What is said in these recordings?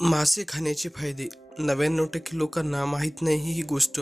मासे खाण्याचे फायदे. नव्याण्णव टक्के लोकांना माहीत नाही ही गोष्ट.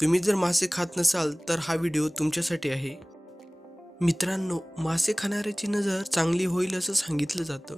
तुम्ही जर मासे खात नसाल तर हा व्हिडिओ तुमच्यासाठी आहे. मित्रांनो मासे खाणाऱ्याची नजर चांगली होईल असं सांगितलं जातं.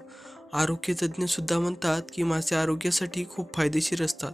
आरोग्यतज्ञसुद्धा म्हणतात की मासे आरोग्यासाठी खूप फायदेशीर असतात.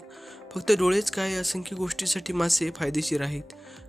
फक्त डोळेच काय असंख्य गोष्टीसाठी मासे फायदेशीर आहेत.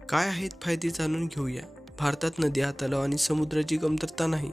काय आहेत फायदे जाणून घेऊया. भारतात नद्या तलाव आणि समुद्राची कमतरता नाही.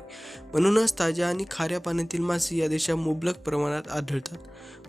म्हणूनच ताज्या आणि खाऱ्या पाण्यातील मासे या देशात मुबलक प्रमाणात आढळतात.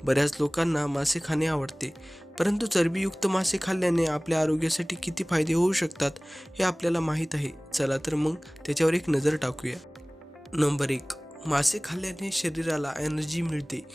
बऱ्याच लोकांना मासे खाणे आवडते परंतु चरबीयुक्त मासे खाल्ल्याने आपल्या आरोग्यासाठी किती फायदे होऊ शकतात हे आपल्याला माहीत आहे. चला तर मग त्याच्यावर एक नजर टाकूया. नंबर एक मासे खाल्ल्याने शरीराला एनर्जी मिळते.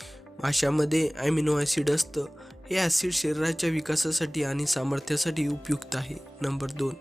माशामध्ये ॲमिनो ॲसिड असतं. हे ॲसिड शरीराच्या विकासासाठी आणि सामर्थ्यासाठी उपयुक्त आहे. नंबर दोन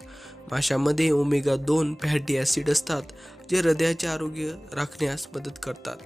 माशामध्ये ओमेगा दोन फॅटी ॲसिड असतात जे हृदयाचे आरोग्य राखण्यास मदत करतात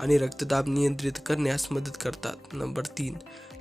आणि रक्तदाब नियंत्रित करण्यास मदत करतात. नंबर तीन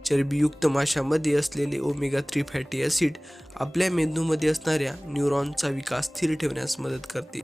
चरबीयुक्त माशामध्ये असलेले ओमेगा थ्री फॅटी ॲसिड आपल्या मेंदूमध्ये असणाऱ्या न्यूरॉनचा विकास स्थिर ठेवण्यास मदत करते.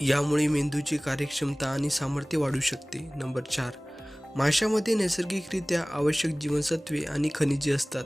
यामुळे मेंदूची कार्यक्षमता आणि सामर्थ्य वाढू शकते. नंबर चार माशामध्ये नैसर्गिकरित्या आवश्यक जीवनसत्वे आणि खनिजे असतात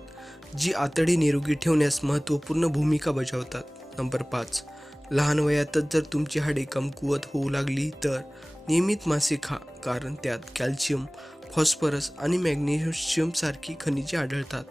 जी आतडे निरोगी ठेवण्यास महत्त्वपूर्ण भूमिका बजावतात. नंबर पाच. लहान वयातच जर तुमची हाडे कमकुवत होऊ लागली तर नियमित मासे खा कारण त्यात कॅल्शियम फॉस्फरस आणि मॅग्नेशियम सारखी खनिजे आढळतात.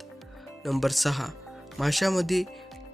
नंबर सहा. माशामध्ये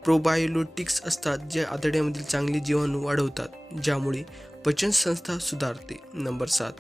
प्रोबायोलोटिक्स असतात जे आतड्यामधील चांगले जीवाणू वाढवतात ज्यामुळे पचनसंस्था सुधारते. नंबर सात.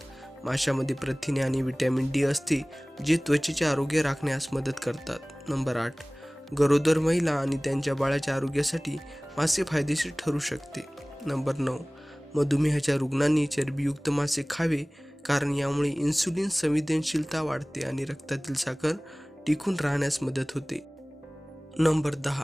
माशामध्ये प्रथिने आणि विटॅमिन डी असते जे त्वचेचे आरोग्य राखण्यास मदत करतात. नंबर आठ गरोदर महिला आणि त्यांच्या बाळाच्या आरोग्यासाठी मासे फायदेशीर ठरू शकते. नंबर नऊ मधुमेहाच्या रुग्णांनी चरबीयुक्त मासे खावे कारण यामुळे इन्सुलिन संवेदनशीलता वाढते आणि रक्तातील साखर टिकून राहण्यास मदत होते. नंबर दहा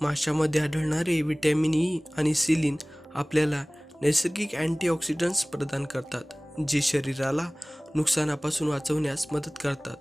माशामध्ये आढळणारे व्हिटॅमिन ई आणि सिलिन आपल्याला नैसर्गिक अँटीऑक्सिडंट्स प्रदान करतात. जे शरीराला नुकसानापासून वाचवण्यास मदत करतात.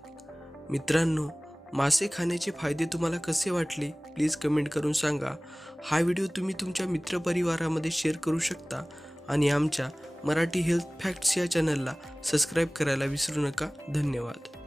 मित्रांनो मासे खाण्याचे फायदे तुम्हाला कसे वाटले? प्लीज कमेंट करून सांगा. हा व्हिडिओ तुम्ही तुमच्या मित्रपरिवारामध्ये शेअर करू शकता आणि आमच्या मराठी हेल्थ फॅक्ट्स या चॅनलला सबस्क्राईब करायला विसरू नका. धन्यवाद.